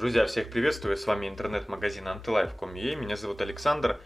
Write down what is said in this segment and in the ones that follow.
Друзья, всех приветствую, с вами интернет-магазин antilife.com.ua, меня зовут Александр.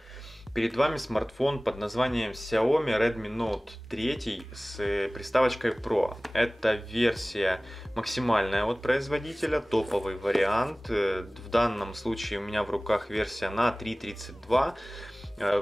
Перед вами смартфон под названием Xiaomi Redmi Note 3 с приставочкой Pro. Это версия максимальная от производителя, топовый вариант. В данном случае у меня в руках версия на 3.32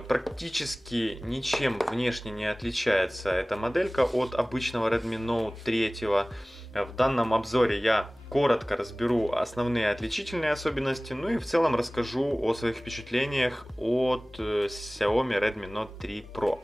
практически ничем внешне не отличается эта моделька от обычного Redmi Note 3. В данном обзоре я коротко разберу основные отличительные особенности, ну и в целом расскажу о своих впечатлениях от э, Xiaomi Redmi Note 3 Pro.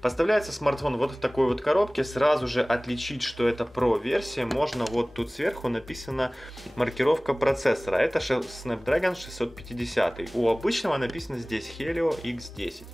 Поставляется смартфон вот в такой вот коробке. Сразу же отличить, что это Pro версия, можно вот тут сверху написана маркировка процессора. Это Snapdragon 650. У обычного написано здесь Helio X10.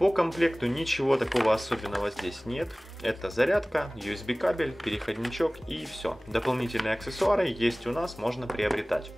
По комплекту ничего такого особенного здесь нет. Это зарядка, USB кабель, переходничок и все. Дополнительные аксессуары есть у нас, можно приобретать.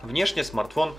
Внешне смартфон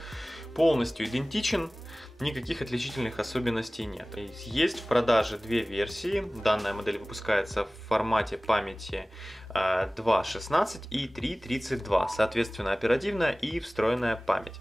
полностью идентичен, никаких отличительных особенностей нет. Есть в продаже две версии. Данная модель выпускается в формате памяти 2.16 э, и 3.32, соответственно оперативная и встроенная память.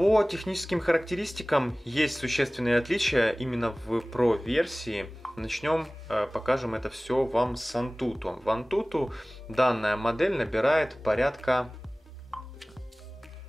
По техническим характеристикам есть существенные отличия именно в Pro версии. Начнем, э, покажем это все вам с Antutu. В Antutu данная модель набирает порядка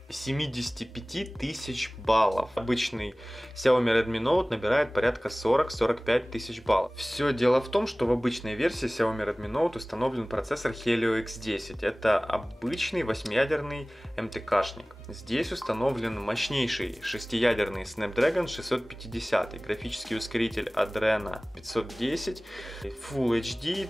75 тысяч баллов. Обычный Xiaomi Redmi Note набирает порядка 40-45 тысяч баллов. Все дело в том, что в обычной версии Xiaomi Redmi Note установлен процессор Helio X10. Это обычный восьмиядерный MTK-шник. Здесь установлен мощнейший шестиядерный Snapdragon 650, графический ускоритель Adreno 510, Full HD,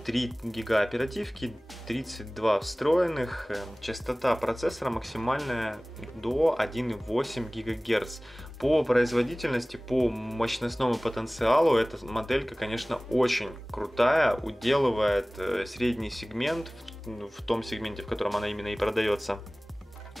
3 гига оперативки, 32 встроенных, эм, частота процессора максимальная до 1,8 ГГц. По производительности, по мощностному потенциалу эта моделька, конечно, очень крутая, уделывает э, средний сегмент в том сегменте, в котором она именно и продается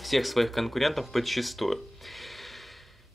всех своих конкурентов подчистую.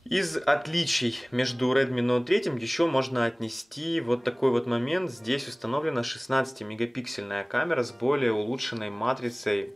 Из отличий между Redmi Note 3 еще можно отнести вот такой вот момент. Здесь установлена 16-мегапиксельная камера с более улучшенной матрицей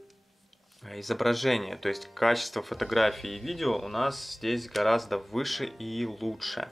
изображения. То есть качество фотографии и видео у нас здесь гораздо выше и лучше.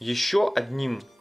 Еще одним Э,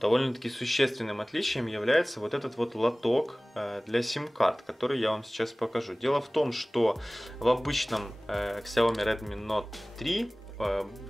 довольно-таки существенным отличием является вот этот вот лоток э, для сим-карт, который я вам сейчас покажу. Дело в том, что в обычном э, Xiaomi Redmi Note 3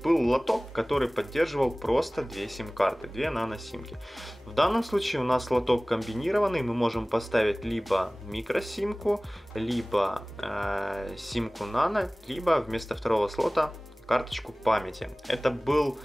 был лоток, который поддерживал просто две сим-карты, две нано-симки. В данном случае у нас лоток комбинированный, мы можем поставить либо микросимку, либо э, симку нано, либо вместо второго слота карточку памяти. Это был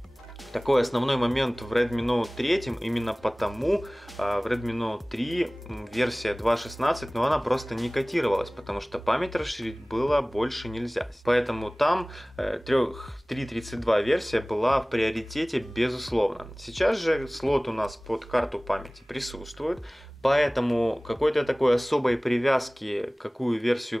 такой основной момент в Redmi Note 3, именно потому э, в Redmi Note 3 версия 2.16, но она просто не котировалась, потому что память расширить было больше нельзя. Поэтому там э, 3.32 версия была в приоритете безусловно. Сейчас же слот у нас под карту памяти присутствует, Поэтому какой-то такой особой привязки, какую версию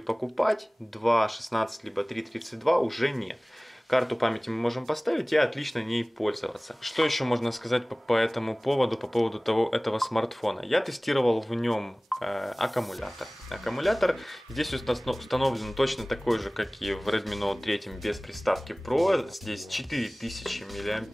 покупать, 2.16 либо 3.32 уже нет карту памяти мы можем поставить и отлично ней пользоваться. Что еще можно сказать по, по этому поводу, по поводу того, этого смартфона? Я тестировал в нем э, аккумулятор. Аккумулятор здесь установлен точно такой же, как и в Redmi Note 3 без приставки Pro. Здесь 4000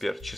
мАч.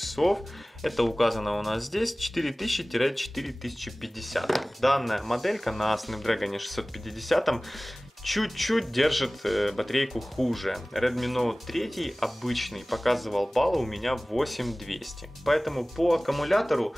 Это указано у нас здесь 4000-4050. Данная моделька на Snapdragon 650 чуть-чуть держит э, батарейку хуже. Redmi Note 3 обычный показывал баллы у меня 8200. Поэтому по аккумулятору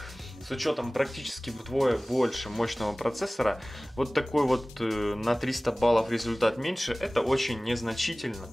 с учетом практически вдвое больше мощного процессора, вот такой вот э, на 300 баллов результат меньше, это очень незначительно.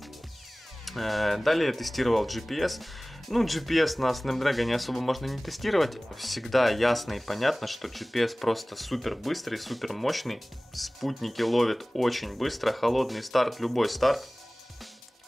Э, далее я тестировал GPS. Ну, GPS на Snapdragon особо можно не тестировать. Всегда ясно и понятно, что GPS просто супер быстрый, супер мощный. Спутники ловят очень быстро. Холодный старт, любой старт.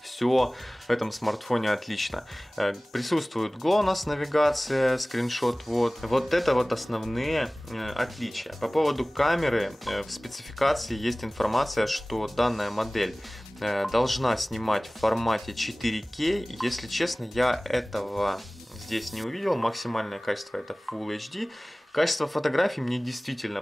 Все в этом смартфоне отлично. Э, присутствует GLONASS, навигация, скриншот. Вот. вот это вот основные э, отличия. По поводу камеры в спецификации есть информация, что данная модель должна снимать в формате 4К. Если честно, я этого здесь не увидел. Максимальное качество это Full HD. Качество фотографий мне действительно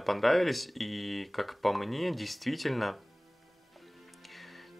понравились, и, как по мне, действительно,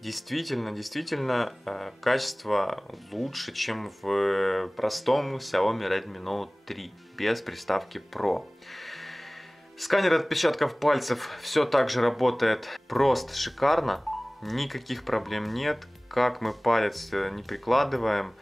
действительно, действительно, э, качество лучше, чем в простом Xiaomi Redmi Note 3 без приставки Pro. Сканер отпечатков пальцев все так же работает просто шикарно, никаких проблем нет, как мы палец э, не прикладываем,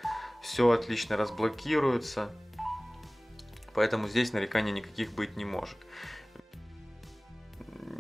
все отлично разблокируется, поэтому здесь нареканий никаких быть не может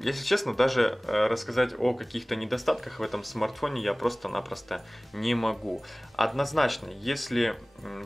если честно, даже э, рассказать о каких-то недостатках в этом смартфоне я просто-напросто не могу. Однозначно, если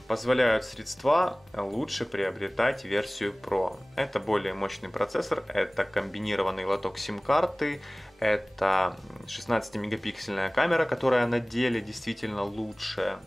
позволяют средства, лучше приобретать версию Pro. Это более мощный процессор, это комбинированный лоток сим-карты, это 16-мегапиксельная камера, которая на деле действительно лучшая.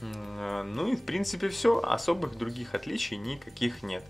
Ну и в принципе все, особых других отличий никаких нет.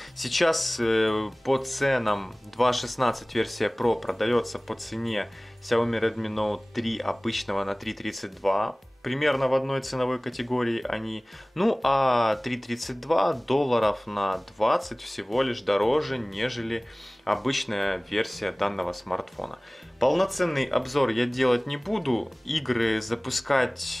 Сейчас э, по ценам 2.16 версия Pro продается по цене Xiaomi Redmi Note 3 обычного на 3.32, примерно в одной ценовой категории они. Ну а 3.32 долларов на 20 всего лишь дороже, нежели обычная версия данного смартфона. Полноценный обзор я делать не буду, игры запускать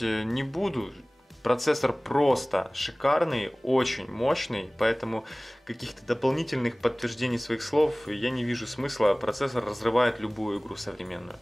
э, не буду, Процессор просто шикарный, очень мощный, поэтому каких-то дополнительных подтверждений своих слов я не вижу смысла. Процессор разрывает любую игру современную.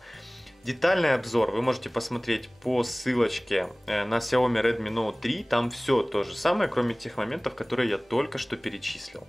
Детальный обзор вы можете посмотреть по ссылочке э, на Xiaomi Redmi Note 3. Там все то же самое, кроме тех моментов, которые я только что перечислил.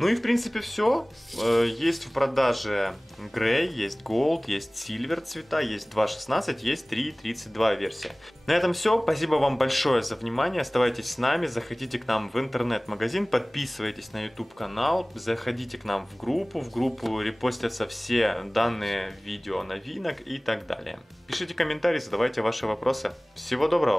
Ну и в принципе все. Э, есть в продаже Grey, есть Gold, есть Silver цвета, есть 2.16, есть 3.32 версия. На этом все. Спасибо вам большое за внимание. Оставайтесь с нами, заходите к нам в интернет-магазин, подписывайтесь на YouTube канал, заходите к нам в группу. В группу репостятся все данные видео новинок и так далее. Пишите комментарии, задавайте ваши вопросы. Всего доброго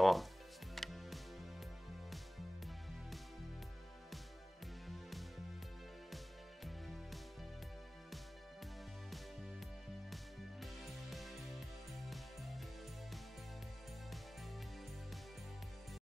вам!